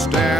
stand.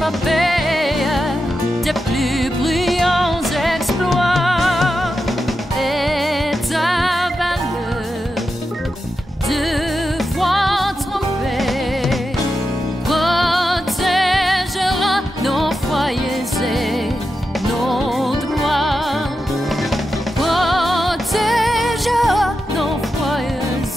par terre des plus bruyants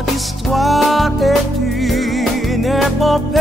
tant d'histoires est une épopée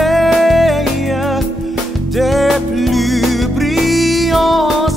des plus brillants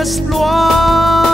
exploits.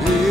He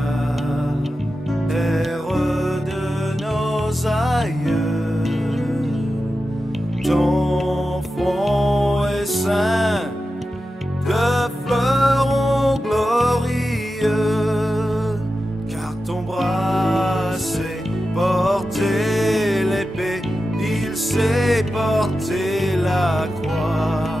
Porter la croix.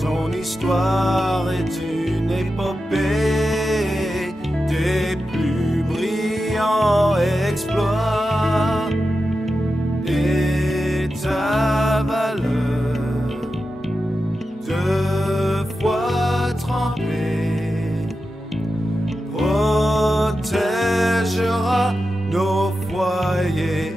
Ton histoire est une épopée.